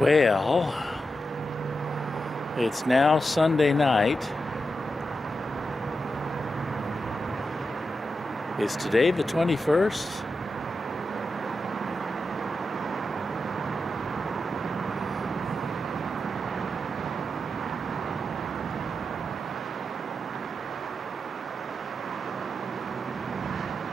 Well, it's now Sunday night. Is today the 21st?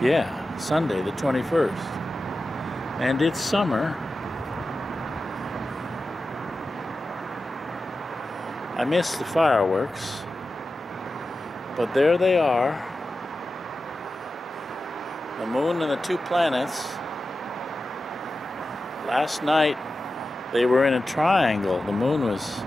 Yeah, Sunday the 21st. And it's summer. I missed the fireworks, but there they are. The moon and the two planets. Last night they were in a triangle. The moon was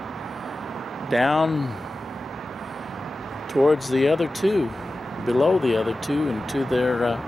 down towards the other two, below the other two, and to their uh,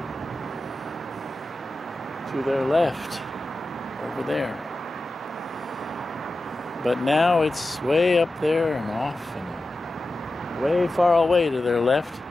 to their left, over there. But now it's way up there and off and way far away to their left.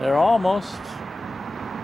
They're almost,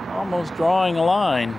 almost drawing a line.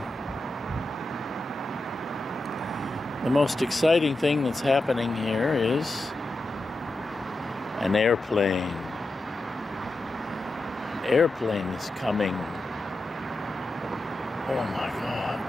The most exciting thing that's happening here is an airplane. An airplane is coming. Oh my God.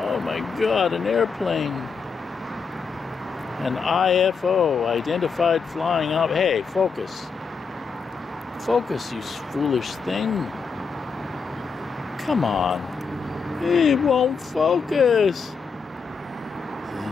Oh my God, an airplane an IFO, identified flying up. Hey, focus. Focus, you foolish thing. Come on. It won't focus.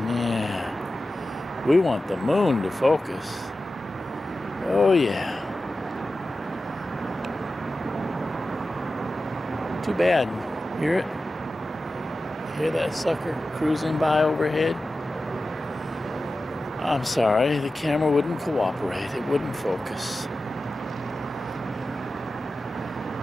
Yeah. We want the moon to focus. Oh, yeah. Too bad. Hear it? Hear that sucker cruising by overhead? I'm sorry, the camera wouldn't cooperate. It wouldn't focus.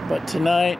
But tonight,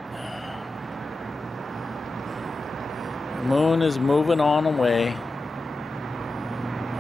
the moon is moving on away.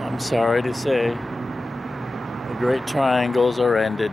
I'm sorry to say, the great triangles are ended.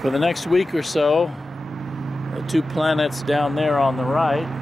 For the next week or so, the two planets down there on the right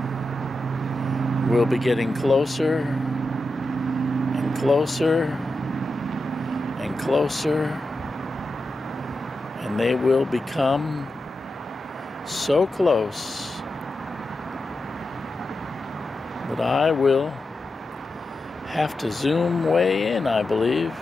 will be getting closer and closer and closer, and they will become so close that I will have to zoom way in, I believe,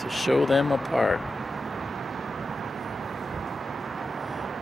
to show them apart.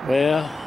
Well,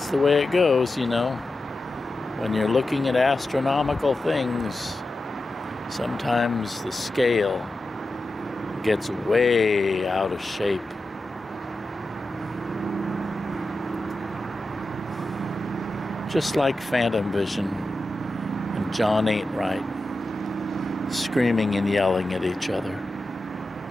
that's the way it goes, you know when you're looking at astronomical things, sometimes the scale gets way out of shape. Just like Phantom Vision and John Ain't Right, screaming and yelling at each other.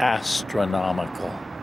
Astronomical.